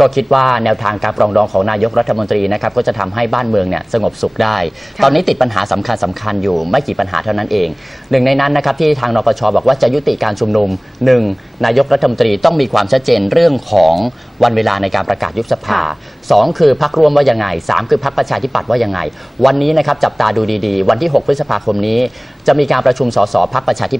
ก็คิดว่าแนวทางการปรองดองของนายกรัฐมนตรีนะครับก็จะทำให้บ้านเมืองเนี่ยสงบสุขได้ค่ะตอนนี้ติดปัญหาสำคัญสำคัญอยู่ไม่กี่ปัญหาเท่านั้นเอง หนึ่งในนั้นนะครับที่ทางนปชบอกว่าจะยุติการชุมนุมหนึ่งนายกรัฐมนตรีต้องมีความชัดเจนเรื่องของวันเวลาในการประกาศยุบสภาค่ะสองคือพักร่วมว่ายังไงสามคือพักประชาธิปัตย์ว่ายังไง วันนี้นะครับจับตาดูดีๆ วันที่ 6 พฤษภาคมนี้ จะมีการประชุมสสพักประชาธิ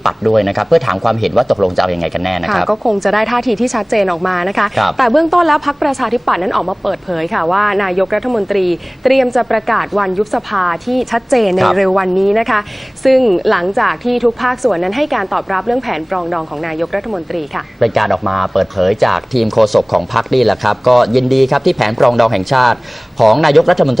ปัตย์ด้วยนะครับเพื่อถามความเห็นว่าตกลงจะเอายังไงกันแน่นะคค่ะรับก็คงจะได้ท่าทีที่ชัดเจนออกมานะคะครับแต่เบื้องต้นแล้วพักประชาธิปัตย์นั้นออกมาเปิดเผยค่ะว่านายกรัฐมนตรีเตรียมจะประกาศวันยุบสภาที่ชัดเจนในครับเร็ววันนี้นะคะ ซึ่งหลังจากที่ทุกภาคส่วนนั้นให้การตอบรับเรื่องแผนปรองดองของนายกรัฐมนตรีค่ะเป็นการออกมาเปิดเผยจากทีมโฆษกของพรรคนี่แหละครับ ก็ยินดีครับที่แผนปรองดองแห่งชาติ ของนายกรัฐมนต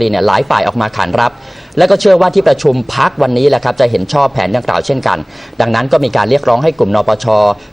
รีเนี่ยหลายฝ่ายออกมาขานรับ และก็เชื่อว่าที่ประชุมพักวันนี้แหละครับจะเห็นชอบแผนดังกล่าวเช่นกัน ดังนั้นก็มีการเรียกร้องให้กลุ่มนปช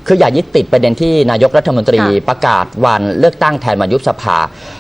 คืออย่ายึดติดประเด็นที่นายกรัฐมนตรีค่ะประกาศวันเลือกตั้งแทนวันยุบสภา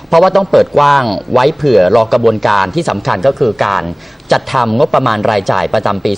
เพราะว่าต้องเปิดกว้างไว้เผื่อรอกระบวนการที่สำคัญก็คือการจัดทำงบประมาณรายจ่ายประจำปี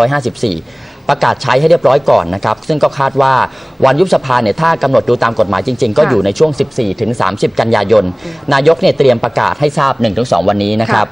2554 ประกาศใช้ให้เรียบร้อยก่อนนะครับ ซึ่งก็คาดว่าวันยุบสภาเนี่ยถ้ากำหนดดูตามกฎหมายจริง ๆ ก็ค่ะอยู่ในช่วง 14 ถึง 30 กันยายน นายกเนี่ยเตรียมประกาศให้ทราบ 1-2 วันนี้นะครับ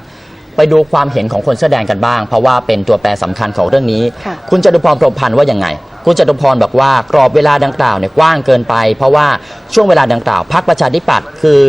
ไปดูความเห็นของคนเสื้อแดงกันบ้าง เพราะว่าเป็นตัวแปรสำคัญของเรื่องนี้ค่ะคุณจตุพรพรหมพันธ์ว่ายังไง คุณจตุพรบอกว่ากรอบเวลาดังกล่าวเนี่ยกว้างเกินไป เพราะว่าช่วงเวลาดังกล่าวพรรคประชาธิปัตย์คือ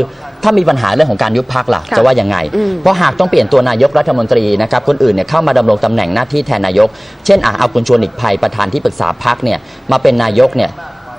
ถ้ามีปัญหาเรื่องของการยุบพักล่ะค่ะจะว่ายังไง อืมเพราะหากต้องเปลี่ยนตัวนายกรัฐมนตรีนะครับคนอื่นเนี่ยเข้ามาดำรงตำแหน่งหน้าที่แทนนายก เช่นอะเอาคุณชวนอีกภัยประธานที่ปรึกษาพักเนี่ยมาเป็นนายกเนี่ย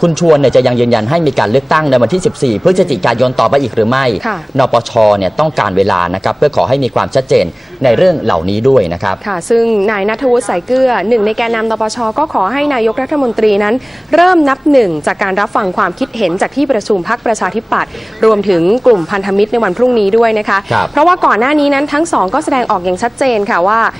คุณชวนเนี่ยจะยังยืนยันให้มีการเลือกตั้งในวันที่ 14 พฤศจิกายนต่อไปอีกหรือไม่ ค่ะนปชเนี่ยต้องการเวลานะครับเพื่อขอให้มีความชัดเจนในเรื่องเหล่านี้ด้วยนะครับ ค่ะซึ่งนายนัทวุฒิสายเกลือหนึ่งในแกนนำนปชก็ขอให้นายกรัฐมนตรีนั้น เริ่มนับหนึ่งจากการรับฟังความคิดเห็นจากที่ประชุมพักประชาธิปัตย์รวมถึงกลุ่มพันธมิตรในวันพรุ่งนี้ด้วยนะคะ ครับ เพราะว่าก่อนหน้านี้นั้นทั้งสองก็แสดงออกอย่างชัดเจนค่ะว่า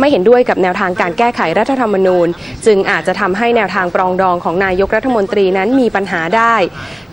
ไม่เห็นด้วยกับแนวทางการแก้ไขรัฐธรรมนูญ จึงอาจจะทำให้แนวทางปรองดองของนายกรัฐมนตรีนั้นมีปัญหาได้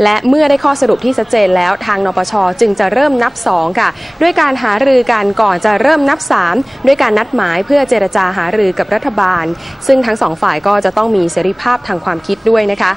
และเมื่อได้ข้อสรุปที่ชัดเจนแล้วทางนปชจึงจะเริ่มนับสองค่ะ ด้วยการหารือกันก่อนจะเริ่มนับสามด้วยการนัดหมายเพื่อเจรจาหารือกับรัฐบาล ซึ่งทั้งสองฝ่ายก็จะต้องมีเสรีภาพทางความคิดด้วยนะคะ